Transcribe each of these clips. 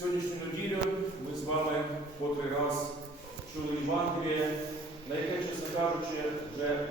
Сьогоднішню неділю ми з вами котрий раз чули Євангеліє, на яке, чесно кажучи, вже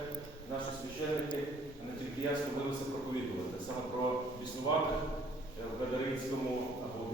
наші священники, а не тільки я, стомилися проповідувати. Саме про біснуватих е, в Гадаринському або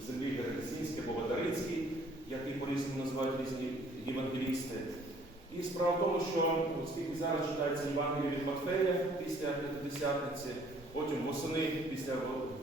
в землі Гергесінській або Гадаринській, як їх по-різному називають різні євангелісти. І справа в тому, що оскільки зараз читається Євангеліє від Матфея після П'ятидесятниці, потім восени після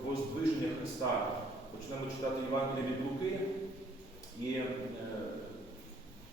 Воздвиження Христа почнемо читати Євангеліє від Луки. І е,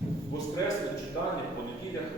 в воскресних читаннях, по неділях,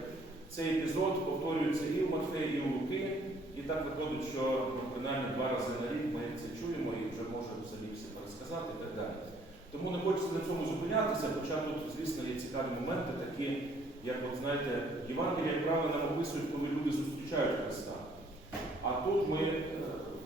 цей епізод повторюється і в Матфеї, і в Луки. І так виходить, що ну, принаймні два рази на рік ми це чуємо і вже можемо самі все пересказати і так далі. Тому не хочеться на цьому зупинятися, хоча тут, звісно, є цікаві моменти, такі, як, от, знаєте, Євангелія, як правило, нам описують, коли люди зустрічають Христа. А тут ми е,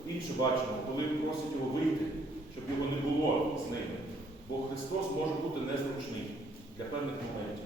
інше бачимо, коли просять його вийти, щоб його не було з ними. Бо Христос може бути незручний для певних моментів.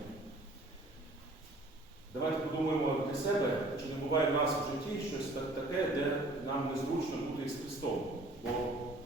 Давайте подумаємо для себе, чи не буває в нас в житті щось таке, де нам незручно бути із Христом. Бо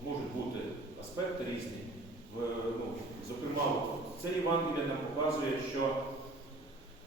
можуть бути аспекти різні. В- ну, зокрема, це Євангеліє нам показує, що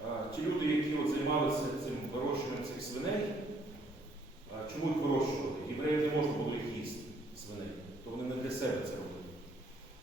а, ті люди, які от займалися цим вирощуванням цих свиней, а, чому їх вирощували? Євреїв не можна було їх їсти, свиней, то вони не для себе це робили.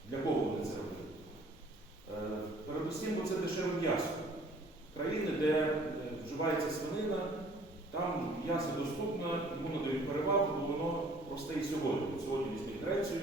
Для кого вони це робили? Е, Передусім, бо це дешеве м'ясо. Країни, де е, вживається свинина, там м'ясо доступно, йому надають перевагу, бо воно просте і сьогодні. От Сьогодні візьміть Грецію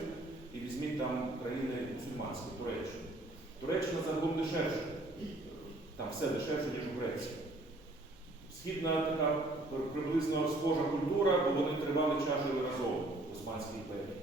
і візьміть там країни мусульманські, Туреччину. Туреччина загалом дешевше. Там все дешевше, ніж у Греції. Східна така приблизно схожа культура, бо вони тривалий час жили разом в Османській імперії.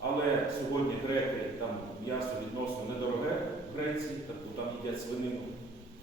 Але сьогодні греки, там м'ясо відносно недороге в Греції, тобто там їдять свинину.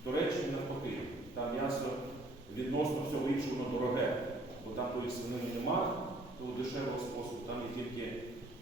В Туреччині навпаки, там м'ясо відносно всього іншого дороге, бо там тої свинини нема, того дешевого способу, там є тільки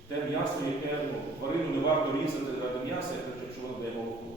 те м'ясо, яке ну, тварину не варто різати ради м'яса, якщо воно дає молоко. розумієте?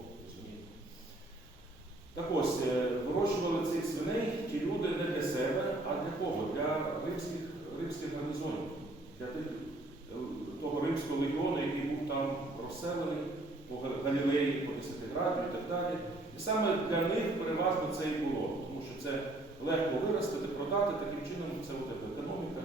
Так ось, е, вирощували цих свиней ті люди не для себе, а для кого? Для римських, римських гарнізонів, для тих, е, того римського легіону, який був там розселений по Галілеї, по Десятиграду і так далі. І саме для них переважно це і було, тому що це легко виростити, продати, таким чином це от економіка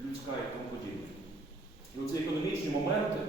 людська і тому подібне. І оці економічні моменти,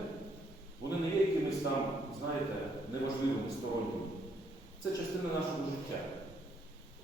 вони не є якимись там, знаєте, неважливими сторонніми. Це частина нашого життя.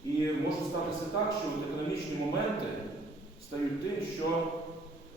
І може статися так, що економічні моменти стають тим, що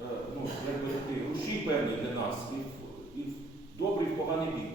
е, ну, якби рушій певний для нас і в, і в добрий, і в поганий бік.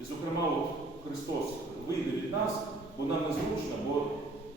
І, зокрема, от Христос вийде від нас, бо нам незручно, бо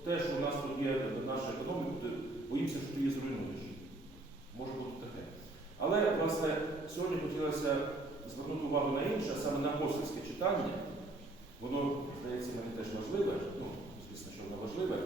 те, що в нас тут є наша економіка, боїмося, що ти її зруйнуєш. Може бути таке. Але, власне, сьогодні хотілося звернути увагу на інше, а саме на апостольське читання. Воно, здається, мені теж важливе, ну, звісно, що воно важливе.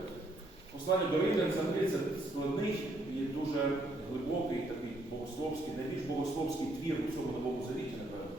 Послання до Римлян взагалі це складний і дуже глибокий, такий богословський, найбільш богословський твір у цьому новому завіті, напевно.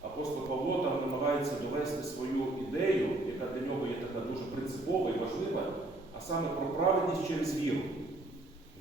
Апостол Павло там намагається довести свою ідею, яка для нього є така дуже принципова і важлива, а саме про праведність через віру.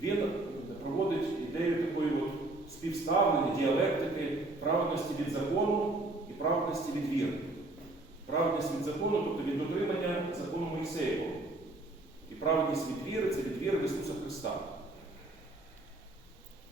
Він проводить ідею такої от співставлення, діалектики праведності від закону і праведності від віри. Праведність від закону, тобто від дотримання закону Мойсеєвого. І праведність від віри це від віри в Ісуса Христа.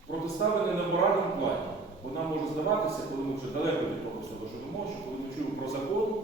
Протиставлення на моральному плані. Бо нам може здаватися, коли ми вже далеко від того всього живемо, що коли ми чуємо про закон,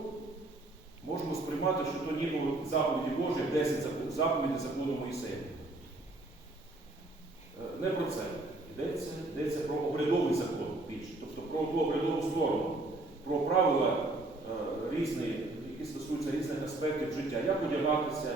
можемо сприймати, що то ніби заповіді Божі, 10 зап- заповідей закону Моїсея. Е, Не про це йдеться, йдеться про оглядовий закон більше, тобто про ту оглядову сторону, про правила різні, які стосуються різних аспектів життя, як одягатися,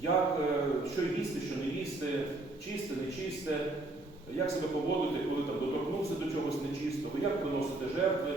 як, е, що їсти, що не їсти, чисте, нечисте, як себе поводити, коли там доторкнувся до чогось нечистого, як приносити жертви,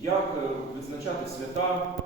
як е, відзначати свята.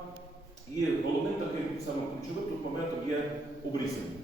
І головним таким самим ключовим тут моментом є обрізання.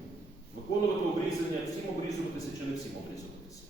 Виконувати обрізання, всім обрізуватися чи не всім обрізуватися.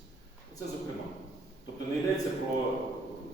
Це зокрема. Тобто не йдеться про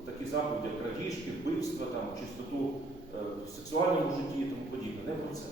такі заповіді, як крадіжки, вбивства, там, чистоту е, в сексуальному житті і тому подібне. Не про це.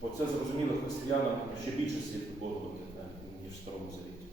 Бо це зрозуміло християнам ще більше слід виконувати, е, ніж в Старому Завіті.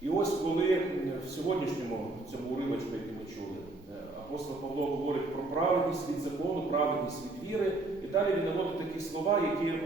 І ось коли в сьогоднішньому цьому уривочку, який ми чули, е, апостол Павло говорить про праведність від закону, праведність від віри, і далі він наводить такі слова, які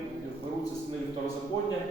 беруться з книги второзаконня.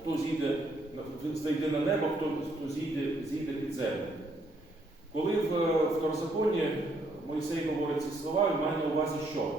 Хто зійде, зайде на небо, хто, хто зійде, зійде під землю. Коли в е, второзаконні Мойсей говорить ці слова, він має на увазі що?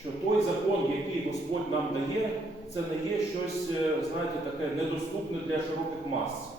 Що той закон, який Господь нам дає, це не є щось, е, знаєте, таке недоступне для широких мас.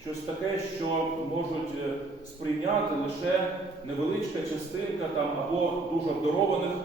Щось таке, що можуть е, сприйняти лише невеличка частинка там, або дуже обдарованих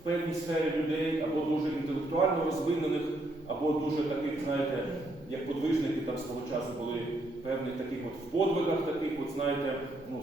в певній сфері людей, або дуже інтелектуально розвинених, або дуже таких, знаєте, як подвижники там свого часу були певних таких от в подвигах, таких, от, знаєте, ну,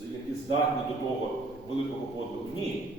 які здатні до того великого подвигу. Ні.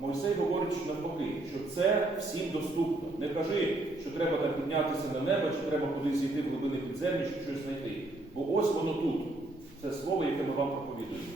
Мойсей говорить що навпаки, що це всім доступно. Не кажи, що треба там піднятися на небо, чи треба кудись зійти в глибини підземлі, щоб щось знайти. Бо ось воно тут. Це слово, яке ми вам проповідуємо.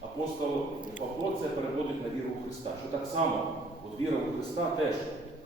Апостол Павло це переводить на віру у Христа. Що так само, от віра у Христа теж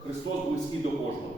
Христос близький до кожного.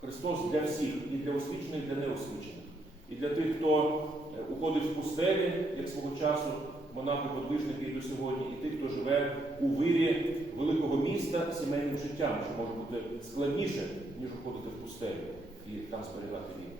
Христос для всіх, і для освічених, і для неосвічених. І для тих, хто е, уходить в пустелі, як свого часу, монахи подвижники до сьогодні, і тих, хто живе у вирі великого міста сімейним життям, що може бути складніше, ніж уходити в пустелю і там зберігати віру.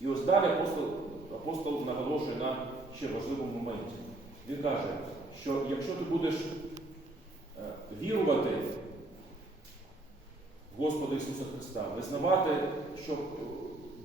І ось далі апостол, апостол наголошує на ще важливому моменті. Він каже, що якщо ти будеш е, вірувати в Господа Ісуса Христа, визнавати, що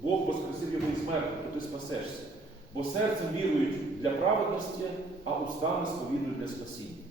Бог воскресив його із мертвих, то ти спасешся. Бо серцем вірують для праведності, а устами сповідують для спасіння.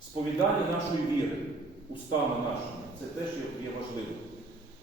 Сповідання нашої віри, устами нашими, це те, що є важливо.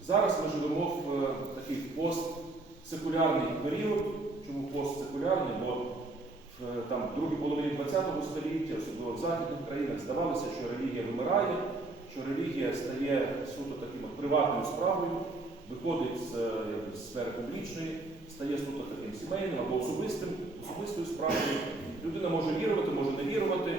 Зараз ми живемо в е, такий постсекулярний період. Чому постсекулярний? Бо в е, там, другій половині ХХ століття, особливо в західних країнах, здавалося, що релігія вимирає, що релігія стає суто таким от приватною справою, виходить з, е, з сфери публічної, стає суто таким сімейним або особистим, особистою справою. Людина може вірувати, може не вірувати.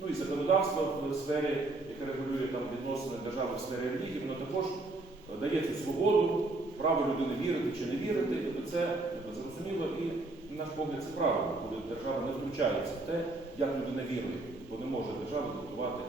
Ну і законодавство в сфері, яке регулює там відносини держави в сфері релігії, воно також е, дає цю свободу, право людини вірити чи не вірити. Тобто це зрозуміло і на наш погляд це правильно, коли держава не втручається в те, як людина вірує, бо не може держава диктувати,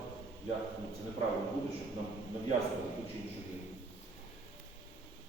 як ну, це неправильно буде, щоб нам нав'язували ту чи іншу.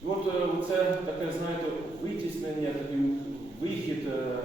І от е, це таке, знаєте, витіснення, такий вихід е,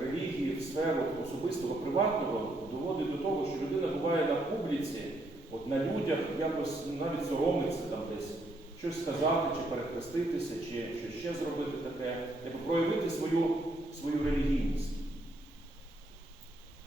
релігії в сферу особистого, приватного доводить до того, що людина буває на публіці, от на людях якось навіть соромиться там десь щось сказати, чи перехреститися, чи щось ще зробити таке, якби проявити свою, свою релігійність.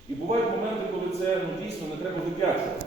І бувають моменти, коли це ну, дійсно не треба вип'ячувати.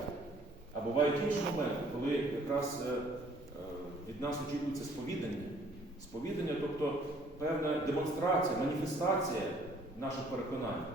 А бувають інші моменти, коли якраз е, від нас очікується сповідання. Сповідання, тобто певна демонстрація, маніфестація наших переконань,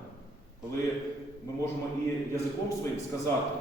коли ми можемо і язиком своїм сказати,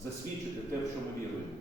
засвідчити те, в що ми віруємо.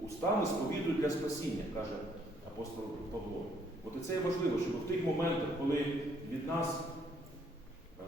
Устами сповідують для спасіння, каже апостол Павло. От і це є важливо, щоб в тих моментах, коли від нас е,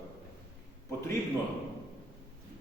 потрібно,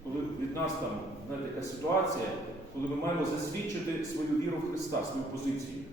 коли від нас там знаєте, якась ситуація, коли ми маємо засвідчити свою віру в Христа, свою позицію,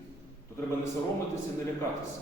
треба не соромитися, не лякатися.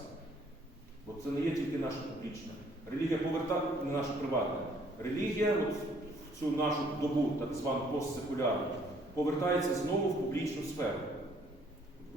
Бо це не є тільки наша публічна. Релігія повертає не наша приватна. Релігія, от в цю нашу добу, так звану постсекулярну, повертається знову в публічну сферу.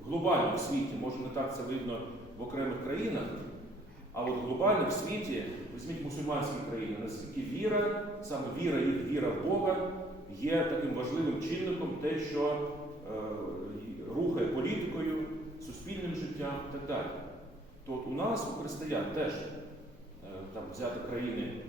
В глобальному світі, може не так це видно в окремих країнах, а от глобально в світі, візьміть мусульманські країни, наскільки віра, саме віра їх віра в Бога є таким важливим чинником, те, що е, рухає політикою, суспільним життям і так далі. То от у нас, у християн, теж е, там взяти країни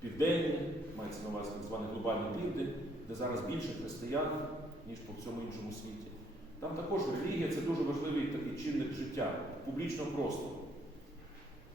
південні, мається на увазі так званий глобальний південь, де зараз більше християн, ніж по всьому іншому світі. Там також релігія це дуже важливий такий чинник життя, публічного простору.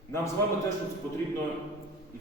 Нам з вами теж потрібно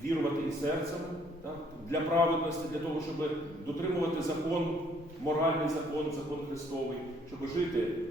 вірувати і серцем так, для праведності, для того, щоб дотримувати закон, моральний закон, закон Христовий, щоб жити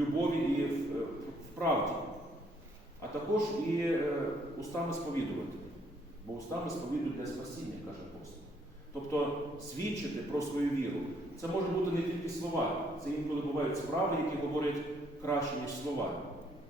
любові і в, е, в правді, а також і е, устами сповідувати. Бо устами сповідують для спасіння, каже апостол. Тобто свідчити про свою віру. Це може бути не тільки слова, це інколи бувають справи, які говорять краще, ніж слова.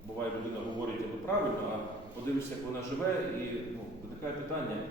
Буває, людина говорить ніби правильно, а подивишся, як вона живе, і ну, виникає питання, е,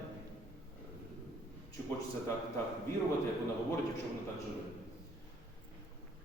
чи хочеться так, так вірувати, як вона говорить, якщо вона так живе.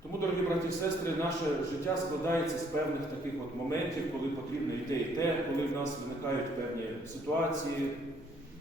Тому, дорогі браті і сестри, наше життя складається з певних таких от моментів, коли потрібно і і те, коли в нас виникають певні ситуації,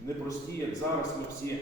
непрості, як зараз ми всі.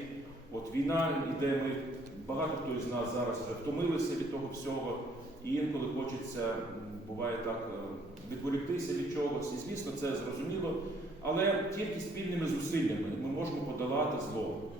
От війна йде, ми багато хто із нас зараз вже втомилися від того всього, і інколи хочеться, буває так, е, відволіктися від чогось. І звісно, це зрозуміло, але тільки спільними зусиллями ми можемо подолати зло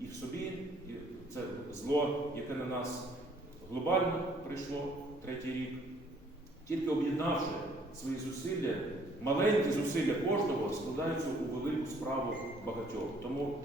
і в собі, і це зло, яке на нас глобально прийшло третій рік, тільки об'єднавши свої зусилля, маленькі зусилля кожного складаються у велику справу багатьох. Тому,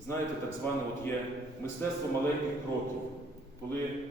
знаєте, так зване от є мистецтво маленьких кроків, коли е,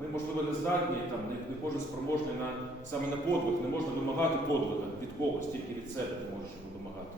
ми, можливо, не здатні, там, не, не кожен спроможний на, саме на подвиг, не можна вимагати подвига від когось, тільки від себе ти можеш вимагати.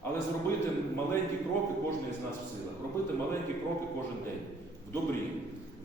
Але зробити маленькі кроки кожен із нас в силах, робити маленькі кроки кожен день в добрі,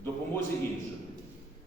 допомозі іншим.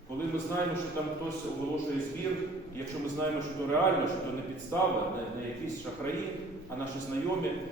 Коли ми знаємо, що там хтось оголошує збір, якщо ми знаємо, що то реально, що то не підстава, не, не якісь шахраї, а наші знайомі, е,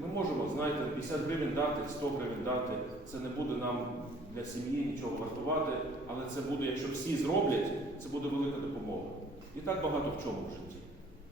ми можемо, знаєте, 50 гривень дати, 100 гривень дати. Це не буде нам для сім'ї нічого вартувати, але це буде, якщо всі зроблять, це буде велика допомога. І так багато в чому в житті.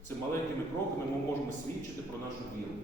Цими маленькими кроками ми можемо свідчити про нашу віру.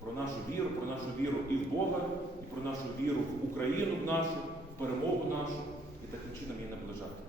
Про нашу віру, про нашу віру і в Бога, і про нашу віру в Україну нашу, в перемогу нашу, і таким чином її наближати.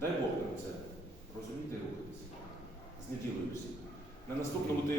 Дай Бог нам це розуміти і рухатися. З неділею всіх. На наступному тижні.